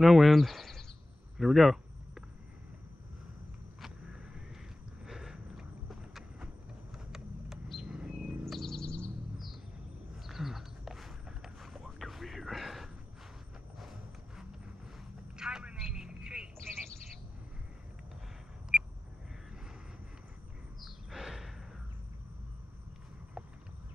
no wind. Here we go.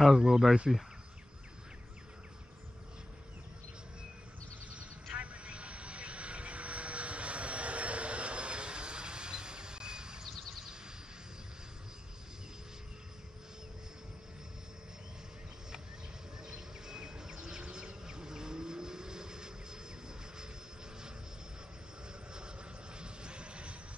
That was a little dicey.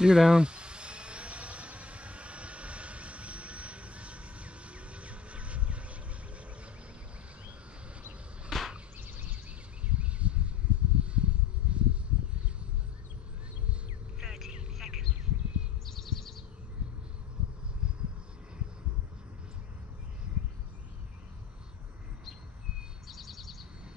You're down.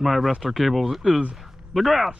My arrestor cables is the grass.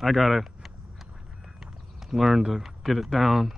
I gotta learn to get it down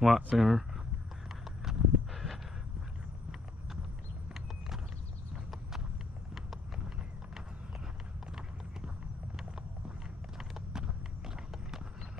a lot sooner.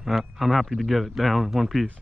Uh, I'm happy to get it down in one piece.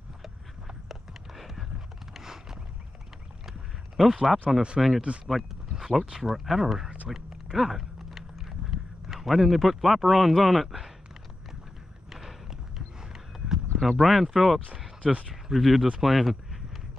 No flaps on this thing, it just like floats forever. It's like, God, why didn't they put flaperons on it? Now, Brian Phillips just reviewed this plane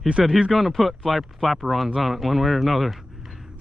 he said he's going to put flap flaperons on it one way or another.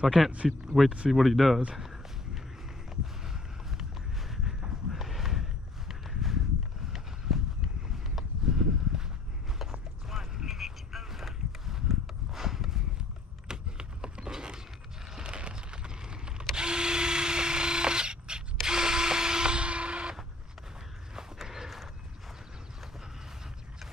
So I can't see, wait to see what he does.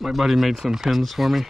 My buddy made some pins for me.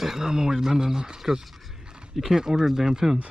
And I'm always bending them because you can't order damn pins.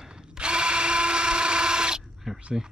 Here, see?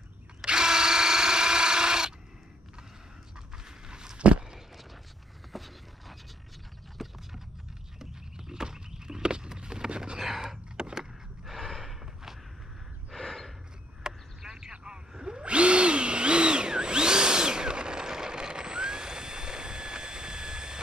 Motor on.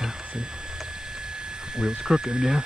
Yeah, see? Wheels crooked again.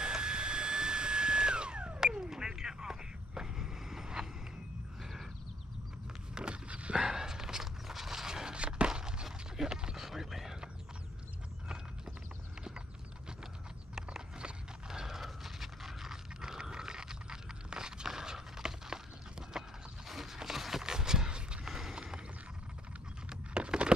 Yeah, slightly.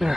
Yeah.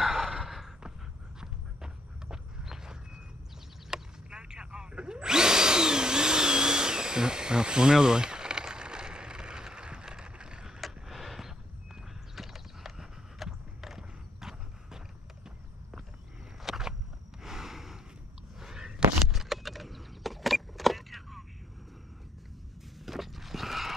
Motor on. Yeah, going the other way.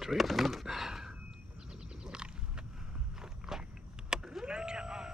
Straight on. Motor on.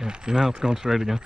Yeah, see, now it's going straight again.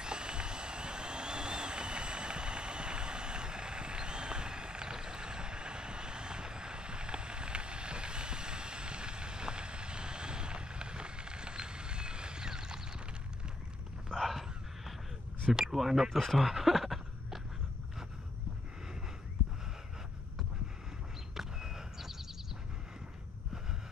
Super lined up this time.